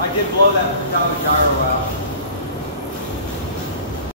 I did blow that down the gyro out.